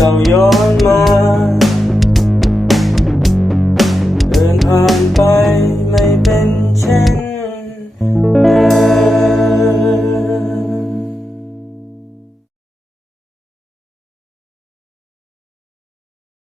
ก่าย้อนมาเดินผ่านไปไม่เป็นเช่น